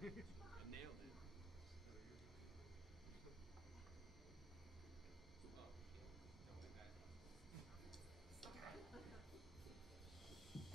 nailed it.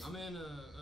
I'm in a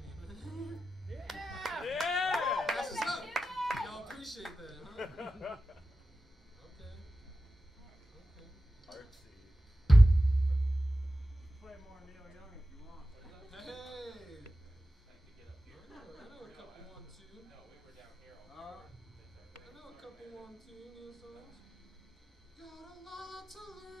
to learn.